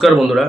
নমস্কার বন্ধুরা।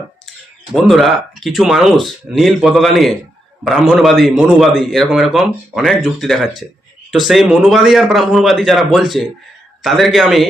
বন্ধুরা, কিছু মানুষ নীল পতাকা নিয়ে ব্রাহ্মণবাদী, মনুবাদী এরকম এরকম অনেক যুক্তি দেখাচ্ছে। তো সেই মনুবাদী আর ব্রাহ্মণবাদী যারা বলছে, তাদেরকে আমি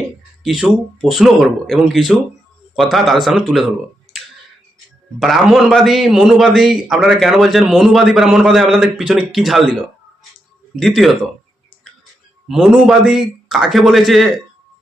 কিছু প্রশ্ন করব এবং কিছু কথা তাদের সামনে তুলে ধরবো। ব্রাহ্মণবাদী, মনুবাদী, আপনারা কেন বলছেন মনুবাদী, ব্রাহ্মণবাদী? আপনাদের পিছনে কি ঝাল দিল? দ্বিতীয়ত, মনুবাদী কাকে বলেছে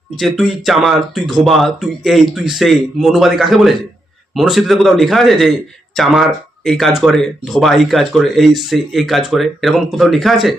যে তুই চামার, তুই ধোবা, তুই এই, তুই সেই, মনুবাদী কাকে বলেছে? মনুস্মৃতিতে কোথাও লেখা আছে যে চামার এই কাজ করে, ধোবা এই কাজ করে, এই সে এই কাজ করে, এরকম কোথাও লেখা আছে?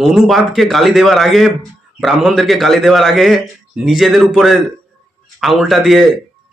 মনুবাদকে গালি দেওয়ার আগে, ব্রাহ্মণদেরকে গালি দেওয়ার আগে নিজেদের উপরে আঙুলটা দিয়ে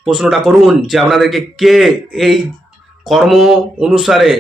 প্রশ্নটা করুন যে আপনাদেরকে কে এই কর্ম অনুসারে,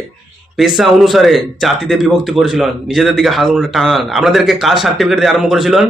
পেশা অনুসারে জাতিতে বিভক্তি করেছিলেন নিজেদের দিকে হাত টান। আপনাদেরকে কার সার্টিফিকেট দিয়ে আরম্ভ করেছিলেন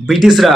ব্রিটিশরা।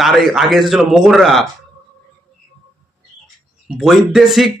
তার আগে এসেছিল মোগলরা। বৈদেশিক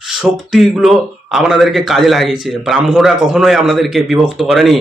শক্তিগুলো আপনাদেরকে কাজে লাগিয়েছে। ব্রাহ্মণরা কখনোই আপনাদেরকে বিভক্ত করেনি।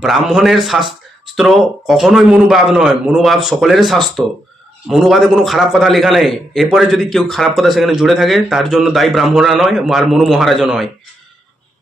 ব্রাহ্মণের শাস্ত্র কখনোই মনুবাদ নয়। মনুবাদ সকলের স্বাস্থ্য মনুবাদে কোনো খারাপ কথা লেখা নেই। এরপরে যদি কেউ খারাপ কথা সেখানে জুড়ে থাকে, তার জন্য দায়ী ব্রাহ্মণরা নয় আর মনু মহারাজও নয়।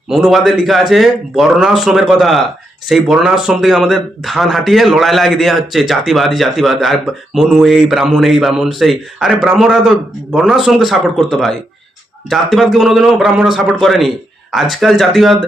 মনুবাদে লেখা আছে, বর্ণাশ্রমের কথা। সেই বর্ণাশ্রম থেকে আমাদের ধান হাঁটিয়ে লড়াই লাগিয়ে দেওয়া হচ্ছে, জাতিবাদী, জাতিবাদ। আর মনু এই, ব্রাহ্মণ এই, ব্রাহ্মণ সেই। আরে ব্রাহ্মণরা তো বর্ণাশ্রমকে সাপোর্ট করতো ভাই। জাতিবাদকে কোনোদিনও ব্রাহ্মণরা সাপোর্ট করেনি। আজকাল জাতিবাদ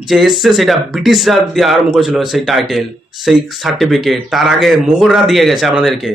যে এসছে, সেটা ব্রিটিশরা দিয়ে আরম্ভ করেছিল সেই টাইটেল সেই সার্টিফিকেট তার আগে মোগলরা দিয়ে গেছে আপনাদেরকে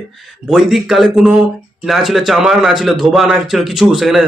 বৈদিক কালে কোনো না ছিল চামার, না ছিল ধোবা, না ছিল কিছু। সেখানে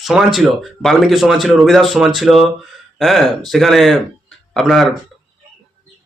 সমান ছিল। বাল্মীকি সমান ছিল, রবিদাস সমান ছিল। হ্যাঁ সেখানে আপনার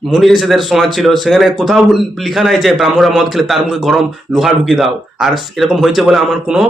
মুনি ঋষিদের সমাজ ছিল, সেখানে কোথাও লেখা নাই যে ব্রাহ্মণরা মদ খেলে তার মুখে গরম লোহা ঢুকিয়ে দাও। আর এরকম হয়েছে বলে আমার কোনো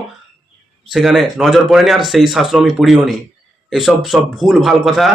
সেখানে নজর পড়েনি, আর সেই শাস্ত্র আমি পড়িও নি। এইসব সব ভুল, ভালো কথা।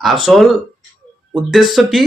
আসল উদ্দেশ্য কি?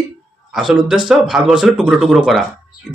আসল উদ্দেশ্য ভারতবর্ষকে টুকরো টুকরো করা,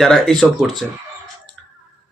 যারা এইসব করছে।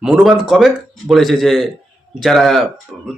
মনুবাদ কবে বলেছে যে যারা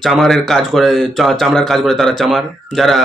চামারের কাজ করে চামড়ার কাজ করে তারা চামার। যারা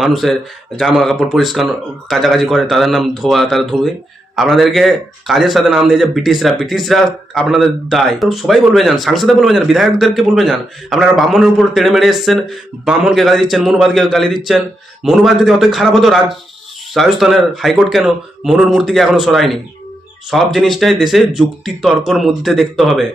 মানুষের জামা কাপড় পরিষ্কার কাছাকাছি করে তাদের নাম ধোয়া, তারা ধোবে। আপনাদেরকে কাজের সাথে নাম দিয়েছে ব্রিটিশরা ব্রিটিশরা আপনাদের দায়। সবাই বলবে যান, সাংসদে বলবে যান, বিধায়কদেরকে বলবে যান। আপনারা ব্রাহ্মণের উপর তেড়ে মেরে এসছেন, ব্রাহ্মণকে গালি দিচ্ছেন, মনুবাদকে গালি দিচ্ছেন। মনুবাদ যদি অতই খারাপ হতো, রাজ, রাজস্থানের হাইকোর্ট কেন মনুর মূর্তিকে এখনও সরায়নি? সব জিনিসটাই দেশে যুক্তি তর্কর মধ্যে দেখতে হবে।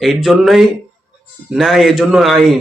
এর জন্যই ন্যায় এর জন্য আইন।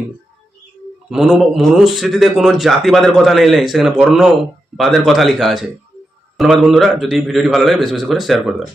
মনু, মনুস্মৃতিতে কোনো জাতিবাদের কথা নেই নেই সেখানে বর্ণবাদের কথা লেখা আছে। ধন্যবাদ বন্ধুরা, যদি ভিডিওটি ভালো লাগে বেশি বেশি করে শেয়ার করে দেবেন